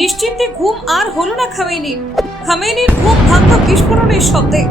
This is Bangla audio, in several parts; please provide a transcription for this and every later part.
নিশ্চিন্তে ঘুম আর হলো না খামেনির খামেনির ঘুম ভাঙল বিস্ফোরণের শব্দে।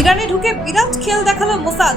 ইরানে ঢুকে বিরাট খেল দেখাল মোসাদ।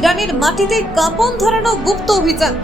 ইরানের মাটিতে কাঁপন ধরানো গুপ্ত অভিযান।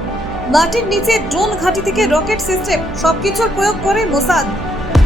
মাটির নিচে ড্রোন ঘাঁটি থেকে রকেট সিস্টেম সবকিছুর প্রয়োগ করে মোসাদ।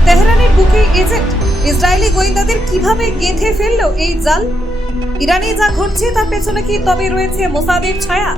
তেহরানের বুকে এজেন্ট, ইসরায়েলি গোয়েন্দাদের কীভাবে গেঁথে ফেলল এই জাল? ইরানে যা ঘটছে তার পেছনে কি তবে রয়েছে মোসাদের ছায়া?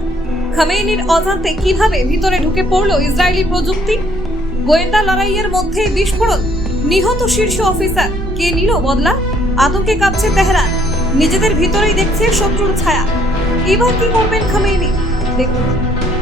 খামেইনির অজান্তে কীভাবে ভিতরে ঢুকে পড়ল ইসরায়েলি প্রযুক্তি? গোয়েন্দা লড়াইয়ের মধ্যে বিস্ফোরণ। নিহত শীর্ষ অফিসার, কে নিল বদলা? আতঙ্কে কাঁপছে তেহরান। নিজেদের ভিতরেই দেখছে শত্রুর ছায়া। এবার কি করবেন খামেইনি? দেখুন,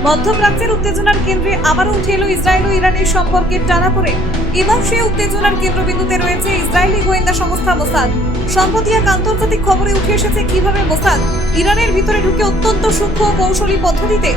মধ্যপ্রাচ্যের উত্তেজনার কেন্দ্রে আবারও উঠে এলো ইসরায়েল ও ইরানের সম্পর্কের টানা পড়ে এবং সেই উত্তেজনার কেন্দ্রবিন্দুতে রয়েছে ইসরায়েলি গোয়েন্দা সংস্থা মোসাদ। সম্প্রতি এক আন্তর্জাতিক খবরে উঠে এসেছে কীভাবে মোসাদ ইরানের ভিতরে ঢুকে অত্যন্ত সূক্ষ্ম কৌশলী পদ্ধতিতে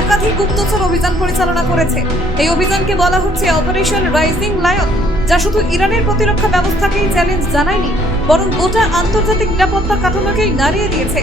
একাধিক গুপ্তচর অভিযান পরিচালনা করেছে। এই অভিযানকে বলা হচ্ছে অপারেশন রাইজিং লায়ন, যা শুধু ইরানের প্রতিরক্ষা ব্যবস্থাকেই চ্যালেঞ্জ জানায়নি, বরং গোটা আন্তর্জাতিক নিরাপত্তা কাঠামোকেই নাড়িয়ে দিয়েছে।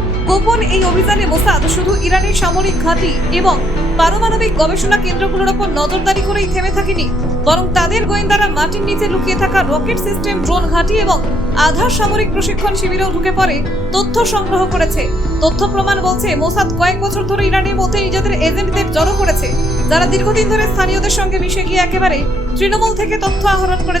গোপন এই অভিযানে মোসাদ শুধু ইরানের সামরিক ঘাঁটি এবং পারমাণবিক গবেষণা কেন্দ্রগুলোর ওপর নজরদারি করেই থেমে থাকেনি বরং তাদের গোয়েন্দারা মাটির নিচে লুকিয়ে থাকা রকেট সিস্টেম, ড্রোন ঘাঁটি এবং আধার সামরিক প্রশিক্ষণ শিবিরেও ঢুকে পড়ে তথ্য সংগ্রহ করেছে। তথ্য প্রমাণ বলছে, মোসাদ কয়েক বছর ধরে ইরানের মধ্যে নিজেদের এজেন্টদের জড়ো করেছে, যারা দীর্ঘদিন ধরে স্থানীয়দের সঙ্গে মিশে গিয়ে একেবারে তৃণমূল থেকে তথ্য আহরণ করে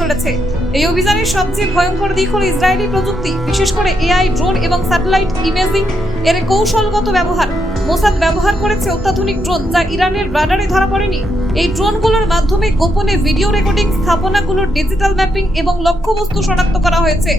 চলেছে। এই অভিযানের সবচেয়ে ভয়ঙ্কর দিক হল ইসরায়েলি প্রযুক্তি, বিশেষ করে এআই, ড্রোন এবং স্যাটেলাইট ইমেজিং এর কৌশলগত ব্যবহার। মোসাদ ব্যবহার করেছে অত্যাধুনিক ড্রোন যা ইরানের রাডারে ধরা পড়েনি। এই ড্রোনগুলোর মাধ্যমে গোপনে ভিডিও রেকর্ডিং স্থাপনাগুলোর ডিজিটাল ম্যাপিং এবং লক্ষ্যবস্তু শনাক্ত করা হয়েছে।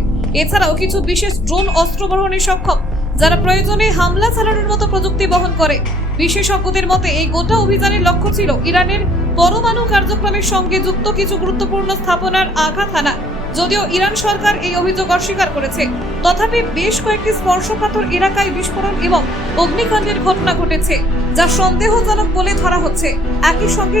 এছাড়াও কিছু বিশেষ ড্রোন অস্ত্র বহনে সক্ষম, যারা প্রয়োজনে হামলা চালানোর মতো প্রযুক্তি বহন করে। বিশেষজ্ঞদের মতে, এই গোটা অভিযানের লক্ষ্য ছিল ইরানের পরমাণু কার্যক্রমের সঙ্গে যুক্ত কিছু গুরুত্বপূর্ণ স্থাপনার আঘাত হানা। যদিও ইরান সরকার এই অভিযোগ অস্বীকার করেছে, তথাপি বেশ কয়েকটি স্পর্শকাতর এলাকায় বিস্ফোরণ এবং অগ্নিকাণ্ডের ঘটনা ঘটেছে, যা সন্দেহজনক বলে ধরা হচ্ছে। একই সঙ্গে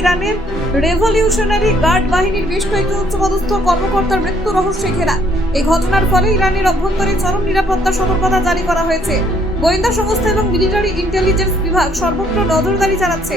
ইরানের রেভলিউশনারি গার্ড বাহিনীর বেশ কয়েকটি উচ্চপদস্থ কর্মকর্তার মৃত্যু রহস্যে ঘেরা। এই ঘটনার ফলে ইরানের অভ্যন্তরে চরম নিরাপত্তা সতর্কতা জারি করা হয়েছে। গোয়েন্দা সংস্থা এবং মিলিটারি ইন্টেলিজেন্স বিভাগ সর্বত্র নজরদারি চালাচ্ছে।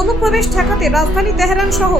অনুপ্রবেশ ঠেকাতে রাজধানী তেহরান সহ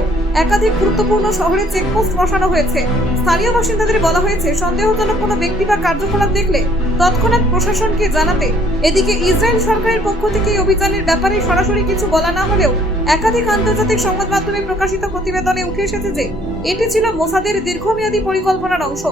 একাধিক গুরুত্বপূর্ণ শহরে চেকপোস্ট বসানো হয়েছে। স্থানীয় বাসিন্দাদের বলা হয়েছে, সন্দেহজনক কোনো ব্যক্তি বা কার্যকলাপ দেখলে তৎক্ষণাৎ প্রশাসনকে জানাতে। এদিকে ইসরায়েল সরকারের পক্ষ থেকে এই অভিযানের ব্যাপারে সরাসরি কিছু বলা না হলেও একাধিক আন্তর্জাতিক সংবাদ মাধ্যমে প্রকাশিত প্রতিবেদনে উঠে এসেছে যে, এটি ছিল মোসাদের দীর্ঘমেয়াদী পরিকল্পনার অংশ।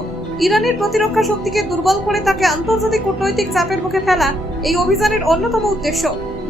ইরানের প্রতিরক্ষা শক্তিকে দুর্বল করে তাকে আন্তর্জাতিক কূটনৈতিক চাপের মুখে ফেলা এই অভিযানের অন্যতম উদ্দেশ্য।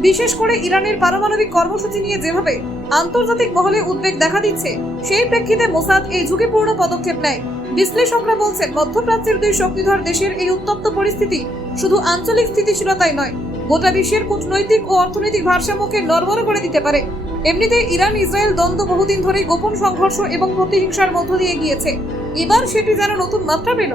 বিশেষ করে ইরানের পারমাণবিক কর্মসূচি নিয়ে যেভাবে আন্তর্জাতিক মহলে উদ্বেগ দেখা দিচ্ছে, সেই প্রেক্ষিতে মোসাদ এই ঝুঁকিপূর্ণ পদক্ষেপ নেয়। বিশ্লেষকরা বলছেন, মধ্যপ্রাচ্যের দুই শক্তিধর দেশের এই উত্তপ্ত পরিস্থিতি শুধু আঞ্চলিক স্থিতিশীলতাই নয়, গোটা বিশ্বের কূটনৈতিক ও অর্থনৈতিক ভারসাম্যকে নড়বড় করে দিতে পারে। এমনিতে ইরান ইসরায়েল দ্বন্দ্ব বহুদিন ধরে গোপন সংঘর্ষ এবং প্রতিহিংসার মধ্য দিয়ে গিয়েছে। এবার সেটি যেন নতুন মাত্রা পেল।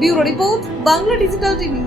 Bureau report, Bangla digital TV.